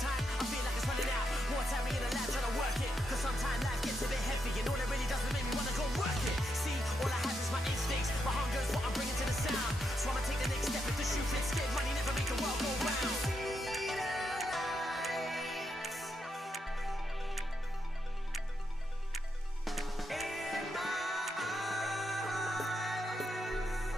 time,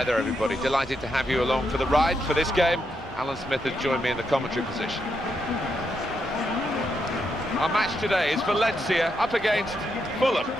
Hi there, everybody. Delighted to have you along for the ride for this game. Alan Smith has joined me in the commentary position. Our match today is Valencia up against Fulham.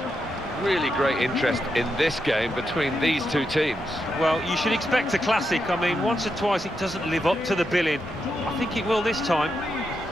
Really great interest in this game between these two teams. Well, you should expect a classic. I mean, once or twice it doesn't live up to the billing. I think it will this time.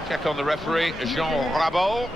Check on the referee, Jean Rabot.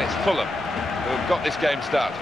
It's Fulham who have got this game started.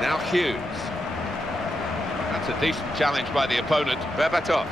Now Hughes. That's a decent challenge by the opponent, Berbatov.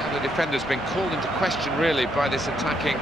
Now the defender's been called into question, really, by this attacking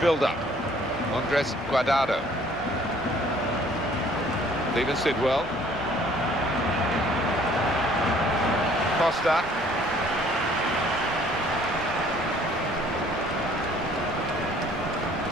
build-up. Andres Guardado. Steven Sidwell. Costa.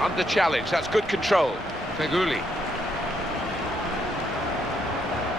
Under challenge, that's good control. Feghouli.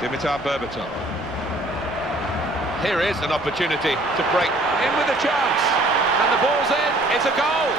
Dimitar Berbatov. Here is an opportunity to break in with a chance. And the ball's in, it's a goal.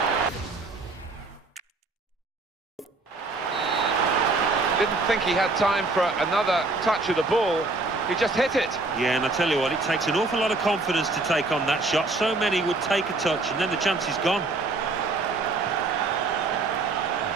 Didn't think he had time for another touch of the ball. He just hit it. Yeah, and I tell you what, it takes an awful lot of confidence to take on that shot. So many would take a touch, and then the chance is gone.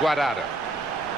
Guardado.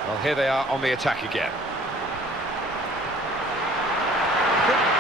Well, here they are on the attack again.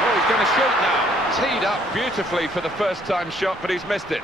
Oh, he's going to shoot now. Teed up beautifully for the first-time shot, but he's missed it.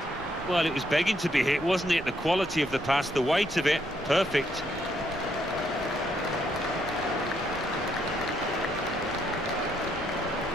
Well, it was begging to be hit, wasn't it? The quality of the pass, the weight of it, perfect.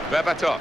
Berbatov.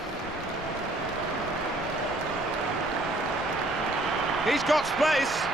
He's got space.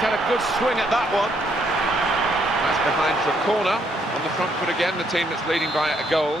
He's had a good swing at that one. That's behind for a corner. On the front foot again, the team that's leading by a goal.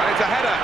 And it's a header.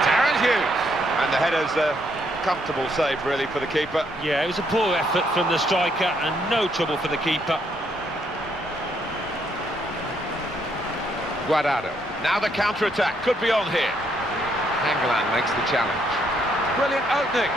It's Aaron Hughes. And the header's a comfortable save, really, for the keeper. Yeah, it was a poor effort from the striker, and no trouble for the keeper. Guardado. Now the counter-attack could be on here. Hangeland makes the challenge. Brilliant opening.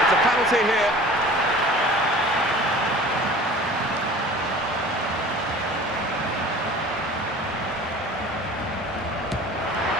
It's a penalty here.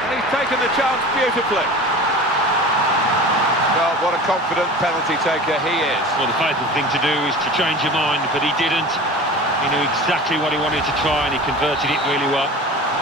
And he's taken the chance beautifully. Well, what a confident penalty taker he is. Well, the fatal thing to do is to change your mind, but he didn't. He knew exactly what he wanted to try, and he converted it really well.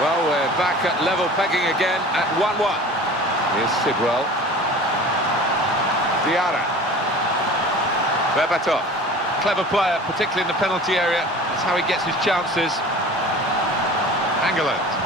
Well, we're back at level pegging again at 1-1. Here's Sidwell. Diarra. Berbatov. Clever player, particularly in the penalty area. That's how he gets his chances. Hangeland.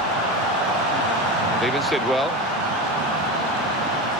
Steven Sidwell.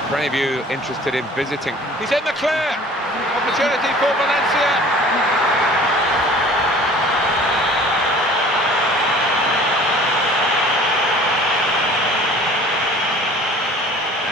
For any of you interested in visiting, he's in the clear! Opportunity for Valencia.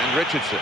And Richardson.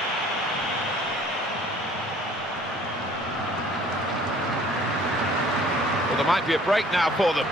Well, there might be a break now for them.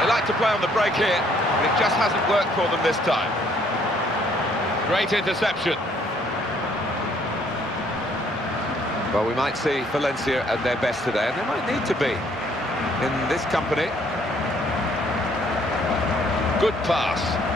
They like to play on the break here, but it just hasn't worked for them this time. Great interception. Well, we might see Valencia at their best today, and they might need to be in this company. Good pass.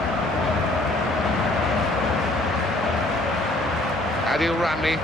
Adil Rami.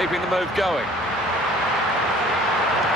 Keeping the move going.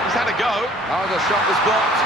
He's had a go. Oh, the shot was blocked.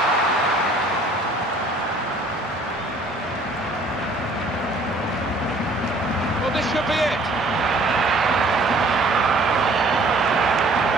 Well, this should be it.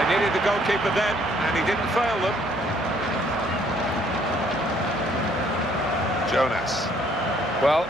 They needed the goalkeeper then, and he didn't fail them. Jonas. Well,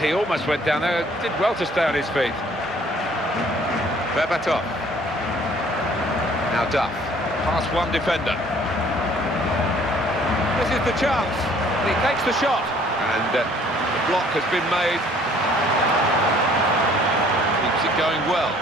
he almost went down there. Did well to stay on his feet. Berbatov. Now Duff. Past one defender. This is the chance. He takes the shot. And uh, the block has been made. Keeps it going well.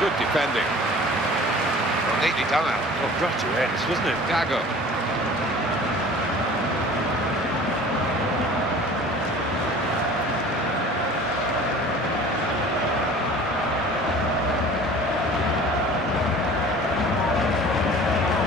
Good defending. Well, neatly done out. Oh, great awareness, wasn't it? Gago.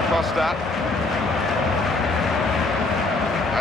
Costa.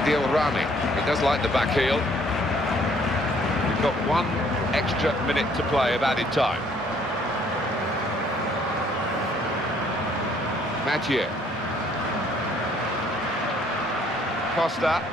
Adil Rami. He does like the back heel. We've got one extra minute to play of added time. Mathieu. Costa.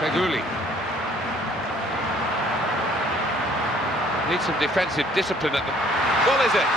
Feghouli. Needs some defensive discipline at the... What is it?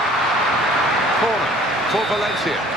Corner for Valencia.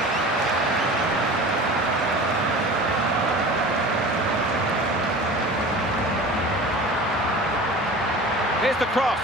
The cross.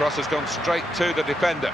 Cross has gone straight to the defender.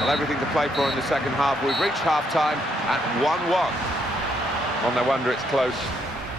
Well, everything to play for in the second half. We've reached half-time at 1-1. Well, no wonder it's close.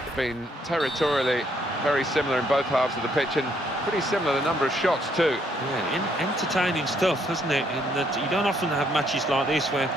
It's been territorially very similar in both halves of the pitch and pretty similar the number of shots too. Yeah, en- entertaining stuff, hasn't it? In that you don't often have matches like this where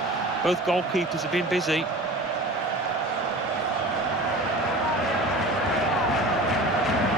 both goalkeepers have been busy.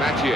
Mathieu.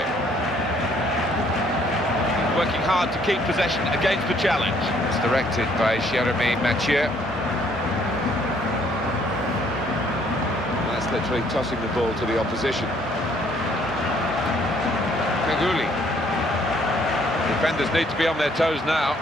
Working hard to keep possession against the challenge. It's directed by Jeremy Mathieu. That's literally tossing the ball to the opposition. Feghouli. Defenders need to be on their toes now.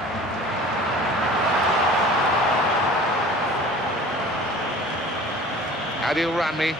Adil Rami.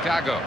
Gago.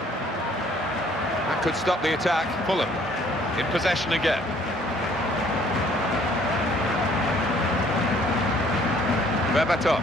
That could stop the attack. Fulham in possession again. Berbatov.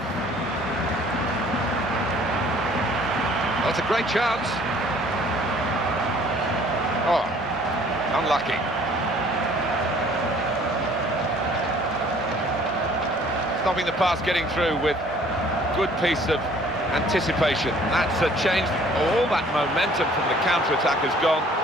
It's a great chance. Oh, unlucky. Stopping the pass getting through with good piece of anticipation. That's a change. All that momentum from the counter-attack has gone.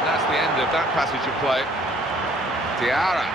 And that's the end of that passage of play. Diarra.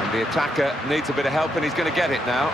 And the attacker needs a bit of help and he's going to get it now.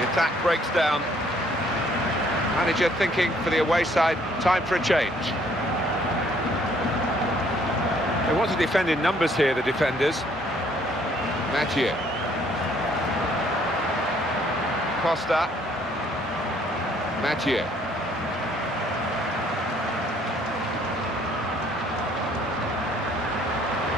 The attack breaks down. Manager thinking for the away side, time for a change. They want to defend in numbers here, the defenders. Mathieu. Costa. Mathieu.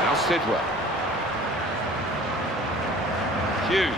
Now Sidwell. Hughes.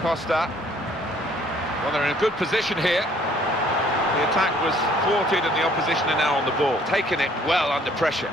Costa. Well, they're in a good position here. The attack was thwarted and the opposition are now on the ball, taking it well under pressure.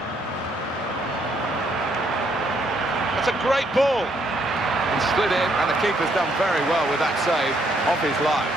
That's a great ball. And slid in, and the keeper's done very well with that save off his line.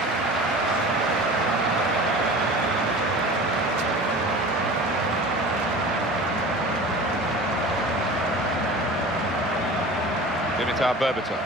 Dimitar Berbatov.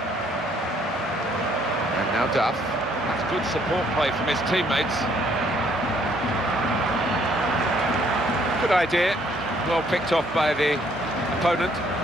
And now Duff. That's good support play from his teammates. Good idea. Well picked off by the opponent.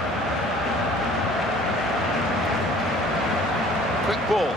Quick ball.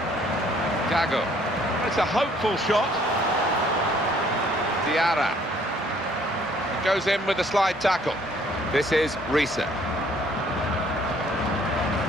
Gago. It's a hopeful shot. Diarra. It goes in with a slide tackle. This is Riise.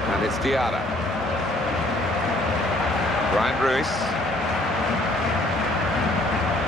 And it's Diarra. Bryan Ruiz.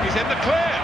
He's in the clear.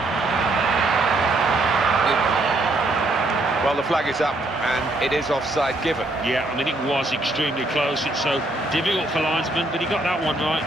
Well, the flag is up, and it is offside given. Yeah, I mean, it was extremely close. It's so difficult for linesmen, but he got that one right.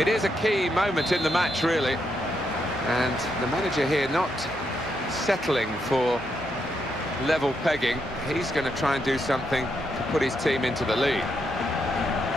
It is a key moment in the match, really. And the manager here not settling for level pegging. He's going to try and do something to put his team into the lead.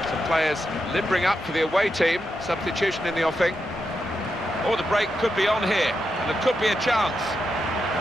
Some players limbering up for the away team. Substitution in the offing. Or the break could be on here, and there could be a chance.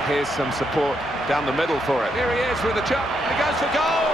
Here's some support down the middle for it. Here he is with a chop. and He goes for goal.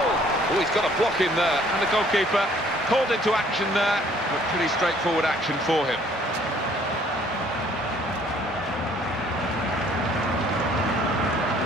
Oh, he's got a block in there, and the goalkeeper called into action there, but pretty straightforward action for him.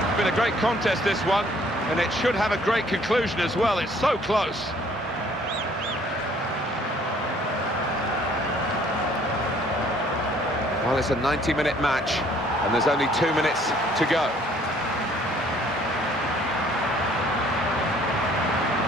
It's been a great contest, this one, and it should have a great conclusion as well. It's so close. Well, it's a 90-minute match, and there's only two minutes to go.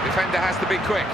Defender has to be quick.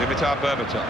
Dimitar Berbatov.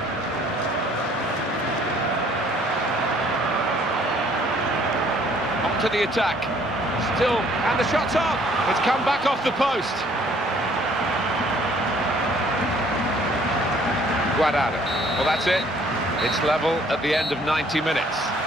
On to the attack. Still, and the shot's on. It's come back off the post. Guardado. Well, that's it. It's level at the end of 90 minutes.